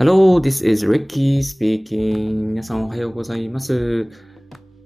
Hello, this is Ricky speaking. 皆さんおはようございます。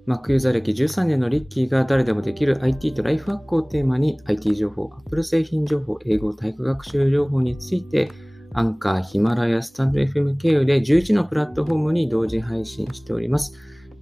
Mac ユーザー歴13年のリッキーが誰でもできる IT とライフワークをテーマに IT 情報、Apple 製品情報、英語、体育学習療法についてアンカー、ヒマラヤ、スタンド FM 経由で11のプラットフォームに同時配信しております。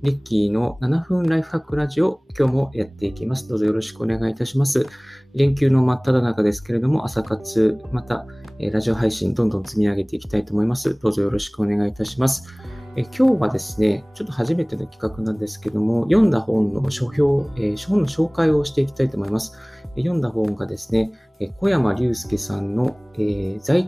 リッキーの7分ライフハックラジオ、今日もやっていきます。どうぞよろしくお願いいたします。連休の真っ只中ですけれども、朝活、また、えーラジオ配信どんどん積み上げていきたいと思います。どうぞよろしくお願いいたします。え今日はですね、ちょっと初めての企画なんですけども、読んだ本の書評、えー本の紹介をしていきたいと思います。え読んだ本がですね、え小山隆介さんの、えー在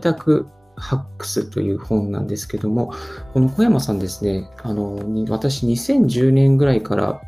宅ハックスという本なんですけども、この小山さんですね、あの、私2010年ぐらいから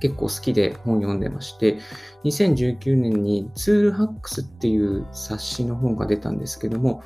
結構好きで本読んでまして、2019年に TOOL HACKS っていう冊子の本が出たんですけども、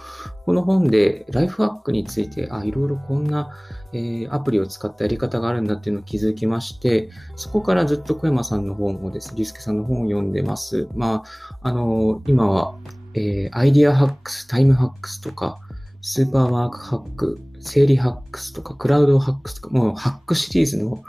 この本でライフハックについて、あ、いろいろこんな、えーアプリを使ったやり方があるんだっていうのを気づきまして、そこからずっと小山さんの本をです、龍介さんの本を読んでます。まあ、あの今は、えー IDEA HACKS、 TIME HACKS とか、スーパーワークハック、整理 HACKS とか、クラウド HACKS とか、もうハックシリーズの、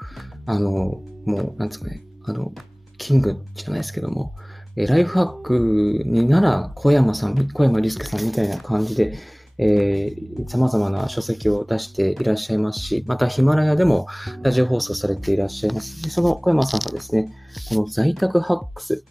あの、もう、なんですかね、あの、キングじゃないですけども、えライフハックになら小山さん、小山隆介さんみたいな感じで、えー、様々な書籍を出していらっしゃいますし、またヒマラヤでもラジオ放送されていらっしゃいます。でその小山さんがですね、この在宅ハックス、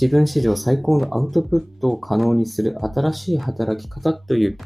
自分史上最高のアウトプットを可能にする新しい働き方という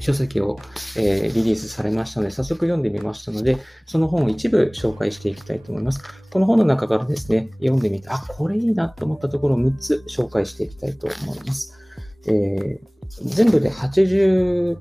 書籍を、えーリリースされましたので、早速読んでみましたので、その本を一部紹介していきたいと思います。この本の中からですね、読んでみて、あ、これいいなと思ったところを6つ紹介していきたいと思います。えー全部で89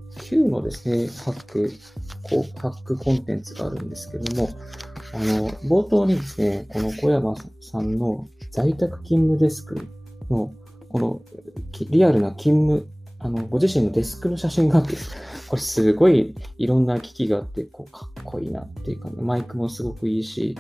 のですね、ハック、ハックコンテンツがあるんですけども、あの、冒頭にですね、この小山さんの在宅勤務デスクの、このリアルな勤務、あの、ご自身のデスクの写真があって、これすごいいろんな機器があって、こう、かっこいいなっていうか、マイクもすごくいいし、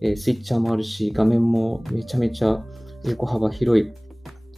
えースイッチャーもあるし、画面もめちゃめちゃ横幅広い、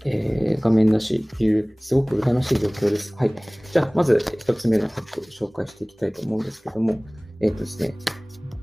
えー画面だしっていう、すごく羨ましい状況です。はい。じゃあ、まず一つ目のハックを紹介していきたいと思うんですけども、えっ、とですね、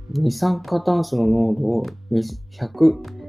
二酸化炭素の濃度を100、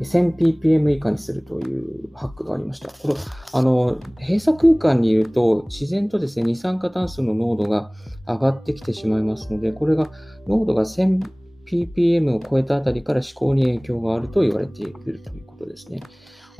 1000ppm 以下にするというハックがありました。これ、あの、閉鎖空間にいると、自然とですね、二酸化炭素の濃度が上がってきてしまいますので、これが、濃度が 1000ppm を超えたあたりから思考に影響があると言われているということですね。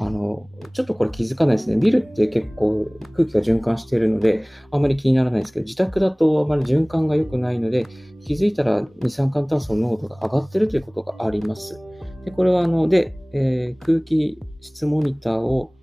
あの、ちょっとこれ気づかないですね。ビルって結構空気が循環しているので、あまり気にならないですけど、自宅だとあまり循環が良くないので、気づいたら二酸化炭素の濃度が上がっているということがあります。で、これはあの、で、えー空気質モニターを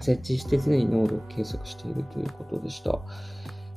設置して常に濃度を計測しているということでした。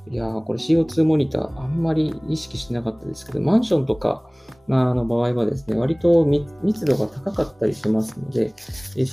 いやー、これ CO2 モニター、あんまり意識してなかったですけど、マンションとか、まあ、あの場合はですね、割と密密度が高かったりしますので、え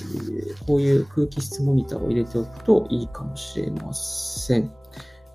こういう空気質モニターを入れておくといいかもしれません。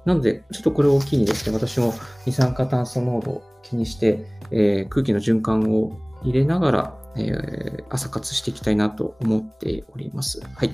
なので、ちょっとこれを機にですね、私も二酸化炭素濃度を気にして、えー空気の循環を入れながら、えー朝活していきたいなと思っております。はい。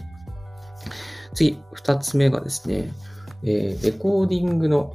次、二つ目がですね、えーレコーディングの、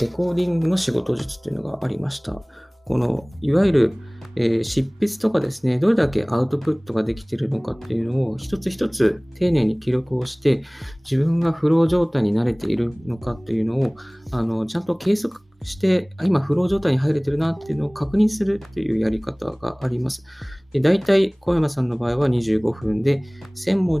レコーディングの仕事術というのがありました。この、いわゆる、えー執筆とかですね、どれだけアウトプットができているのかっていうのを一つ一つ丁寧に記録をして、自分がフロー状態に慣れているのかっていうのを、あの、ちゃんと計測して、今フロー状態に入れてるなっていうのを確認するっていうやり方があります。で大体、小山さんの場合は25分で1000文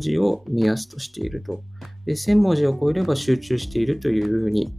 字を目安としていると。で1000文字を超えれば集中しているというふうに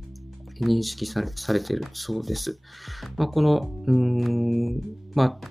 認識されされているそうです。まあ、この、うん、まあ、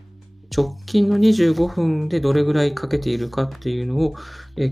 直近の25分でどれぐらいかけているかっていうのを、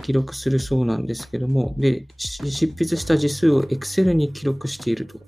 記録するそうなんですけども、で、執筆した字数を Excel に記録していると。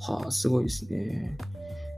はあ、すごいですね。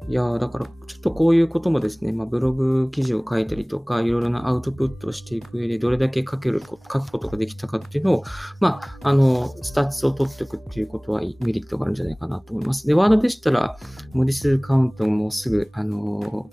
いやだから、ちょっとこういうこともですね、まあ、ブログ記事を書いたりとか、いろいろなアウトプットをしていく上で、どれだけ書ける、書くことができたかっていうのを、まあ、あの、 stats を取っておくっていうことはメリットがあるんじゃないかなと思います。で、ワードでしたら、文字数カウントもすぐ、あの、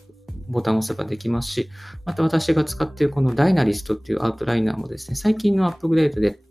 ボタンを押せばできますし、また私が使っているこの Dynalist っていうアウトライナーもですね、最近のアップグレードで、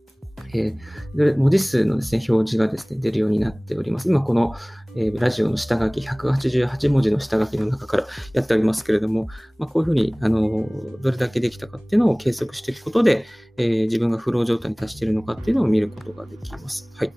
えー、文字数のですね、表示がですね、出るようになっております。今、この、えー、ラジオの下書き、188文字の下書きの中からやっておりますけれども、まあ、こういうふうに、あの、どれだけできたかっていうのを計測していくことで、えー、自分がフロー状態に達しているのかっていうのを見ることができます。はい。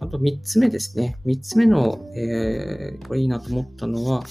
あと3つ目ですね。3つ目の、え、これいいなと思ったのは、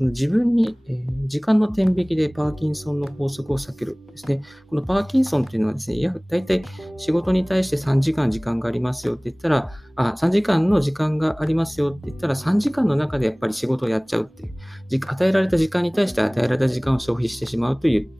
自分に、え、時間の天引きでパーキンソンの法則を避けるですね。このパーキンソンっていうのはですね、いや大体仕事に対して3時間時間がありますよって言ったら、あ、3時間の時間がありますよって言ったら、3時間の中でやっぱり仕事をやっちゃうっていう、与えられた時間に対して与えられた時間を消費してしまうという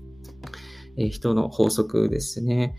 え人の法則ですね。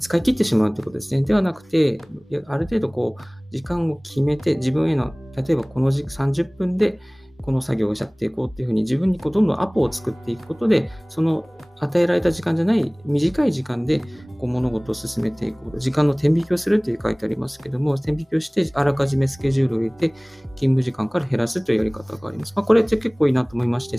使い切ってしまうということですね。ではなくて、ある程度こう、時間を決めて、自分への、例えばこの30分でこの作業をしちゃっていこうっていうふうに自分にこうどんどんアポを作っていくことで、その与えられた時間じゃない短い時間でこう物事を進めていこう。時間の天引きをするって書いてありますけども、天引きをしてあらかじめスケジュールを入れて勤務時間から減らすというやり方があります。まあ、これって結構いいなと思いまして、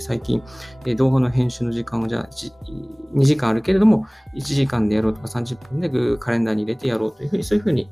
最近、え動画の編集の時間をじゃあ2時間あるけれども、1時間でやろうとか30分でカレンダーに入れてやろうというふうに、そういうふうに、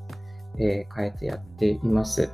え変えてやっています。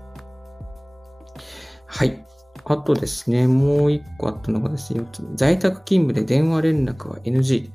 はい。あとですね、もう一個あったのがですね、在宅勤務で電話連絡は NG。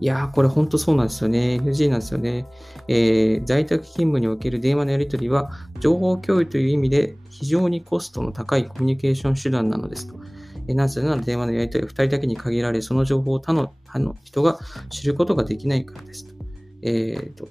いやー、これ本当そうなんですよね。NG なんですよね。えー、在宅勤務における電話のやり取りは、情報共有という意味で非常にコストの高いコミュニケーション手段なのですと。え、なぜなら電話のやり取りは2人だけに限られ、その情報を他の他の人が知ることができないからですと。えーと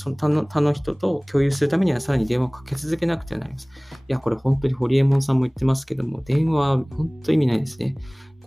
その他の他の人と共有するためにはさらに電話をかけ続けなくてはなります。いや、これ本当にホリエモンさんも言ってますけども、電話は本当意味ないですね。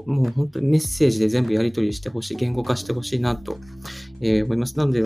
もう本当にメッセージで全部やり取りしてほしい、言語化してほしいなと、えー、思います。なので、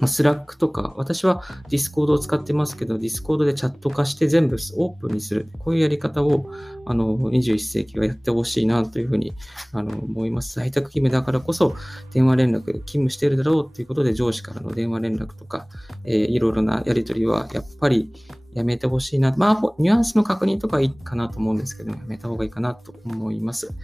まあ、 Slack とか、私は Discord を使ってますけど、 Discord でチャット化して全部オープンにする。こういうやり方を、あの、21世紀はやってほしいなというふうに、あの、思います。在宅勤務だからこそ、電話連絡、勤務しているだろうということで、上司からの電話連絡とか、えー、いろいろなやり取りは、やっぱりやめてほしいな。まあ、ニュアンスの確認とかいいかなと思うんですけども、やめた方がいいかなと思います。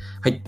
はい。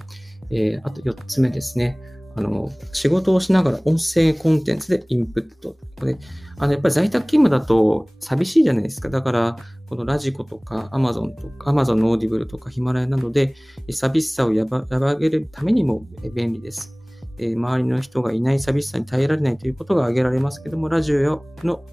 えー、あと4つ目ですね。あの、仕事をしながら音声コンテンツでインプット。これ、あの、やっぱり在宅勤務だと寂しいじゃないですか。だから、このラジコとか Amazon とか Amazon のオーディブルとかヒマラヤなどで寂しさを和らげるためにも便利です。えー、周りの人がいない寂しさに耐えられないということが挙げられますけども、ラジオの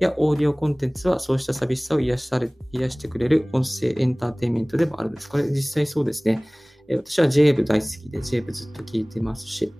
やオーディオコンテンツはそうした寂しさを癒され癒してくれる音声エンターテインメントでもあるんです。これ実際そうですね。私は j ブ大好きで j ブずっと聞いてますし、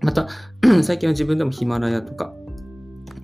また、最近は自分でもヒマラヤとか、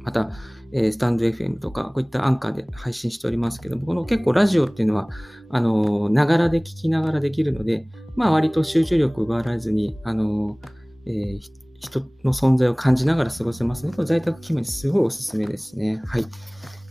また、えスタンド FM とか、こういったアンカーで配信しておりますけども、この結構ラジオっていうのは、あのながらで聞きながらできるので、まあ割と集中力奪われずに、あのえー、人の存在を感じながら過ごせますので、この在宅勤務にすごいおすすめですね。はい。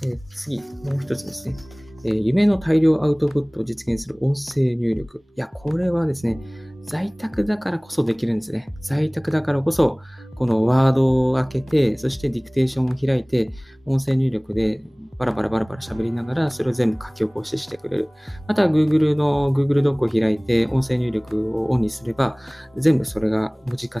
えー、次、もう一つですね。え、夢の大量アウトプットを実現する音声入力。いや、これはですね、在宅だからこそできるんですね。在宅だからこそ、このワードを開けて、そしてディクテーションを開いて、音声入力でバラバラバラバラ喋りながら、それを全部書き起こししてくれる。また、Google の Google ドックを開いて、音声入力をオンにすれば、全部それが文字化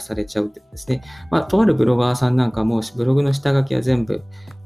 されちゃうってですね。まあ、とあるブロガーさんなんかも、ブログの下書きは全部、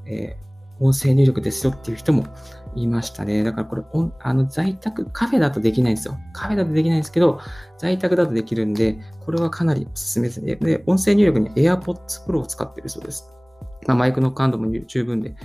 えー音声入力ですよっていう人もいましたね。だからこれ、あの在宅、カフェだとできないんですよ。カフェだとできないんですけど、在宅だとできるんで、これはかなりおすすめですね。で、音声入力に AirPods Pro を使ってるそうです。まあ、マイクの感度も十分で。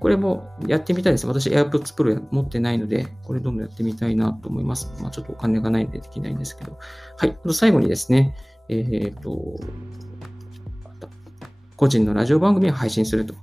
これもやってみたいです。私 AirPods Pro 持ってないので、これどんどんやってみたいなと思います。まあ、ちょっとお金がないのでできないんですけど。はい。最後にですね、えっ、と、個人のラジオ番組を配信すると。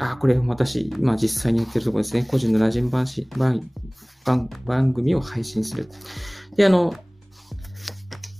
あ、これ私、今実際にやってるところですね。個人のラジオ番番番組を配信する。で、あの、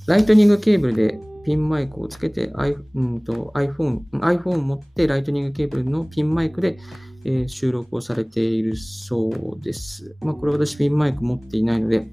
ライトニングケーブルでピンマイクをつけて、うんと iPhone、iPhone を持ってライトニングケーブルのピンマイクで、えー、収録をされているそうです。まあ、これ私ピンマイク持っていないので、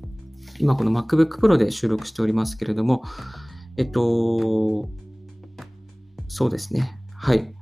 今この MacBook Pro で収録しておりますけれども、えっと、そうですね。はい。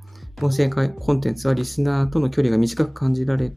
音声コンテンツはリスナーとの距離が短く感じられ、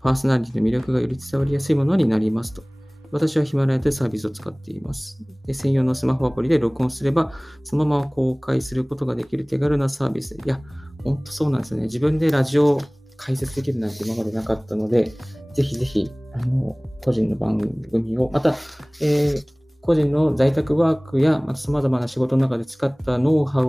パーソナリティの魅力がより伝わりやすいものになりますと。私はヒマラヤというサービスを使っています。で専用のスマホアプリで録音すれば、そのまま公開することができる手軽なサービス。いや、本当そうなんですよね。自分でラジオを解説できるなんて今までなかったので、ぜひぜひ、あの、個人の番組を、また、えー、個人の在宅ワークや、また様々な仕事の中で使ったノウハウ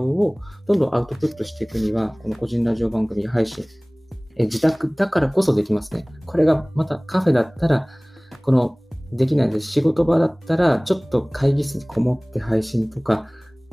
をどんどんアウトプットしていくには、この個人ラジオ番組配信、え自宅だからこそできますね。これがまたカフェだったら、このできないです。仕事場だったら、ちょっと会議室にこもって配信とか、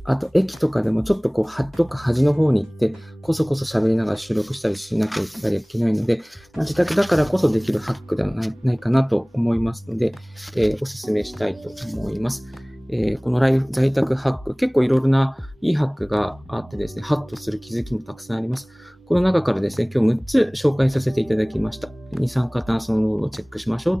あと駅とかでもちょっとこう、はどっか端の方に行って、こそこそ喋りながら収録したりしなきゃいけないので、まあ、自宅だからこそできるハックではないないかなと思いますので、えー、お勧めしたいと思います。えー、このライフ在宅ハック、結構いろいろないいハックがあってですね、ハッとする気づきもたくさんあります。この中からですね、今日6つ紹介させていただきました。二酸化炭素の濃度をチェックしましょう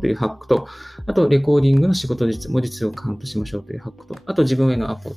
というハックと、あと、レコーディングの仕事術、文字数をカウントしましょうというハックと、あと、自分へのアポ、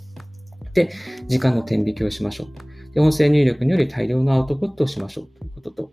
時間の点引きをしましょう。で、音声入力により大量のアウトプットをしましょうということと、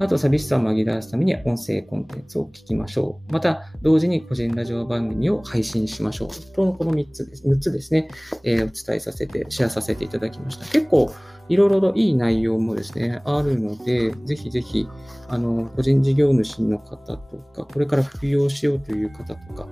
あと、寂しさを紛らわすためには音声コンテンツを聞きましょう。また、同時に個人ラジオ番組を配信しましょう。と、この3つです、6つですね、えー、お伝えさせて、シェアさせていただきました。結構、いろいろといい内容もですね、あるので、ぜひぜひ、あの、個人事業主の方とか、これから副業しようという方とか、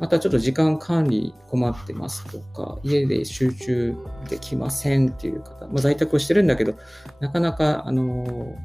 またちょっと時間管理困ってますとか、家で集中できませんっていう方、まあ、在宅をしてるんだけど、なかなか、あの、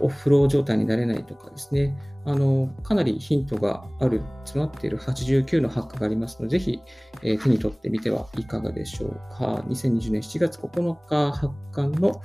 オフロー状態になれないとかですね、あの、かなりヒントがある、詰まっている89のハックがありますので、ぜひ、えー、手に取ってみてはいかがでしょうか。2020年7月9日発刊の、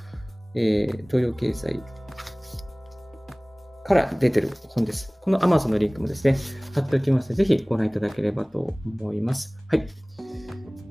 えー、東洋経済から出てる本です。この Amazon のリンクもですね、貼っておきますので、ぜひご覧いただければと思います。はい。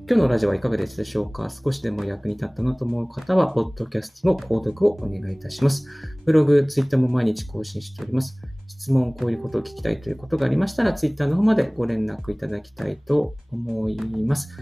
今日のラジオはいかがでしたでしょうか？少しでも役に立ったなと思う方は、ポッドキャストの購読をお願いいたします。ブログ、ツイッターも毎日更新しております。質問、こういうことを聞きたいということがありましたら、ツイッターの方までご連絡いただきたいと思います。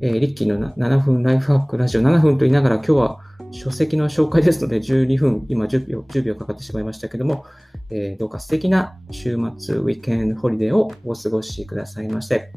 えー、リッキーの7分ライフハックラジオ7分と言いながら今日は書籍の紹介ですので12分、今10秒 ,10 秒かかってしまいましたけども、えー、どうか素敵な週末、ウィーケンドホリデーをお過ごしくださいませ。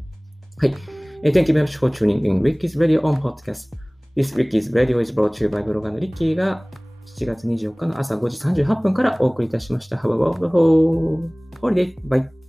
はい。Uh, thank you very much for tuning in Ricky's Radio on Podcast. This Ricky's Radio is brought to you by ブロガーのリッキーが7月24日の朝5時38分からお送りいたしました。Have a wonderful holiday. Bye.